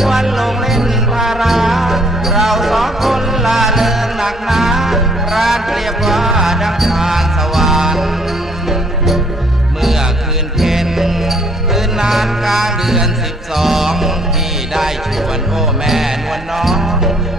ชวนลงเล่นภารา เราสองคนละเลิงหนักหนาร้านเรียบว่าดังทานสวรรค์เมื่อคืนเพ็ญคืนนานกลางเดือนสิบสองที่ได้ชวนโอ้แม่นวลน้อง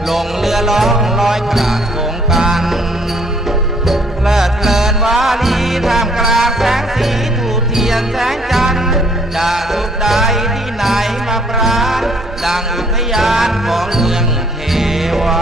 ลงเรือล่องลอยกระทงกันเลิดเลินวาลีท่ามกลางแสงสีถูกเทียนแสงจันทร์จะสุขใดที่ไหนมาปรา ดังอุทยานของเมืองเทวา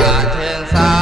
ชาเชิงเศร้า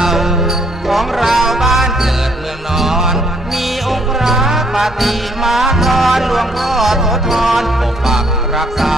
ของราบ้านเกิดเมืองนอนมีองค์พระปฏิมากรหลวงพ่อโสธรปกปักรักษา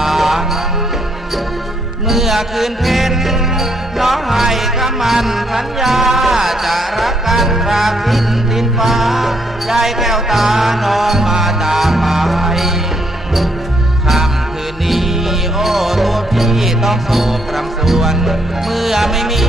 เมื่อคืนเพ็ญน้องให้คำมันสัญญา จะรักกันตราบสิ้นดินฟ้ายายแก้วตาน้องมาจากไปค่ำคืนนี้โอ้ตัวพี่ต้องโศกรำสวน เมื่อไม่มี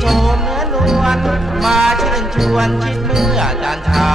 โชมเนื้อนวลมาเชิญชวนชิดเมื่อจานชา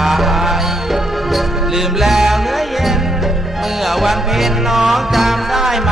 มื่อวันเพ็ญน้องจำได้ไหม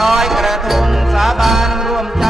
ลอยกระทงสาบานร่วมใจ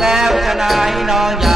แล้วจะไหนายน้องยา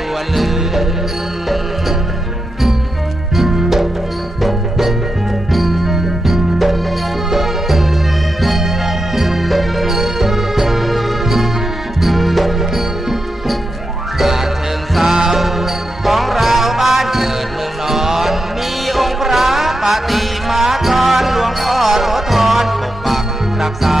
รักษา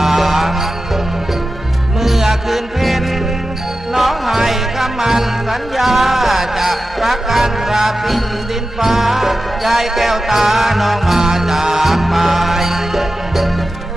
เมื่อคืนเพ็ญน้องให้คำมันสัญญาจะรักกันราบสิ้นดินฟ้ายายแก้วตาน้องมาจากไป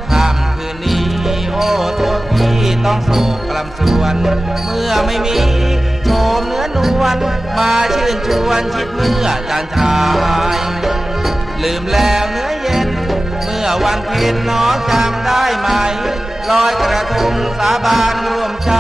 ค่ำคืนนี้โอ้ตัวพี่ต้องโศกกลำสวน เมื่อไม่มีโชมเนื้อนวลมาชื่นชวนชิดเมื่อจานชาย ลืมแล้วเนื้อ วันเพ็ญน้องจำได้ไหม ลอยกระทงสาบานร่วมใจ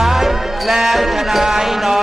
แล้วจะนายนอน